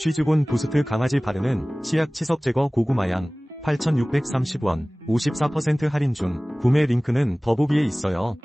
쉬즈본 부스트 강아지 바르는 치약 치석 제거 고구마향 8,630원 54% 할인 중 구매 링크는 더보기에 있어요.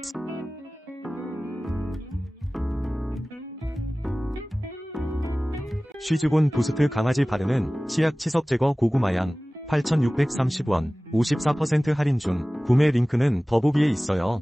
쉬즈본 부스트 강아지 바르는 치약 치석 제거 고구마향 8,630원 54% 할인 중 구매 링크는 더보기에 있어요.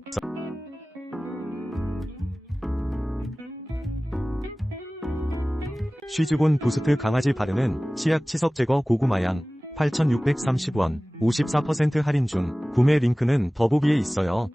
쉬즈본 부스트 강아지 바르는 치약 치석 제거 고구마향 8,630원 54% 할인 중 구매 링크는 더보기에 있어요.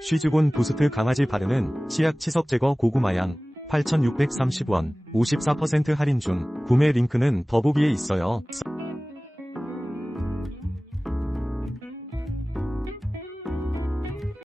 쉬즈본 부스트 강아지 바르는 치약 치석 제거 고구마향 8,630원 54% 할인 중 구매 링크는 더보기에 있어요.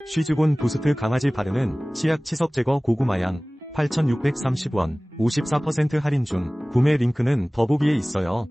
쉬즈본 부스트 강아지 바르는 치약 치석 제거 고구마향 8,630원 54% 할인 중 구매 링크는 더보기에 있어요.